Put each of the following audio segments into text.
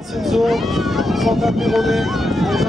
C'est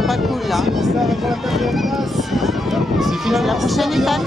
pas cool là. C'est finalement La prochaine étape.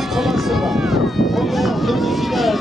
Première demi-finale,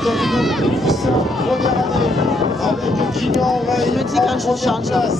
avec me dis qu'un en première place.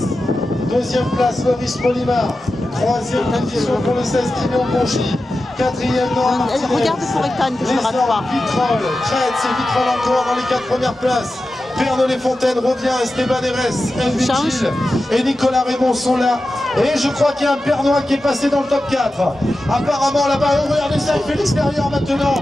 Deuxième place, Loris Polimar. Troisième position pour le 16 Timion Conchi. Quatrième, Martinez. regarde pour Ethan que je Les pas. Vitrolles, Crête, c'est Vitrolles encore dans les quatre premières places. Perne les Fontaines revient, Esteban Eres, Elvin. Gilles et Nicolas Raymond sont là. Et je crois qu'il y a un Pernois qui est passé dans le top 4. Apparemment là-bas, oh, regardez ça, il fait l'extérieur maintenant.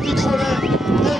Vitrolais,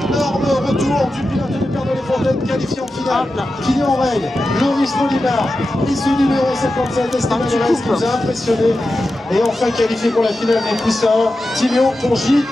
énorme retour du pilote de Perne les Fontaines qualifié en finale. Hop là. Kylian Rey, Loris Polimar et ce numéro 57, Esteban petit Eres qui nous a impressionné. Et enfin qualifié pour la finale des poussins, Timéo Congy,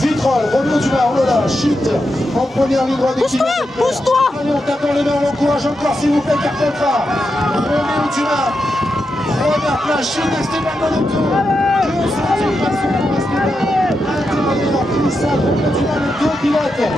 Vitrolles, Romeo Dumas, oh là là, chute en première ligne droite Pousse-toi, pousse-toi. Allez, on tape dans les mains, on l'encourage encore s'il vous plaît, Carpentras. Romeo Dumas, première place, chute d'Esteban Monotto. Deux centimes pour Esteban. Intérieur, glissade, Romeo Dumas, les deux pilotes.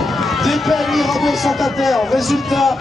Dépêche, Mirabeau sont à terre. Résultat,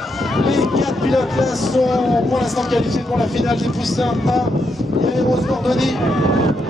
les quatre pilotes là sont pour l'instant qualifiés pour la finale des poussins 1. Il y a Eros Bordoni,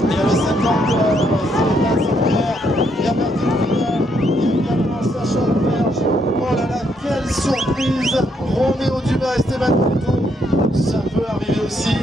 il y a le 50 euh, Sylvain Saint-Pierre, il y a Martin Vidal, il y a également Sacha Auberge. Oh là là, quelle Roméo Dumas, Couto, ça peut arriver aussi.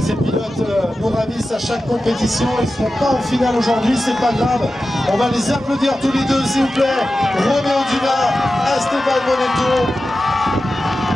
Ces pilotes euh, nous ravissent à chaque compétition. Ils ne seront pas en finale aujourd'hui, c'est pas grave. On va les applaudir tous les deux, s'il vous plaît. Roméo Dumas, Esteban Moneto,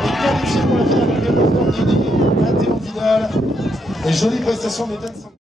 est qualifié pour la finale. Et jolie prestation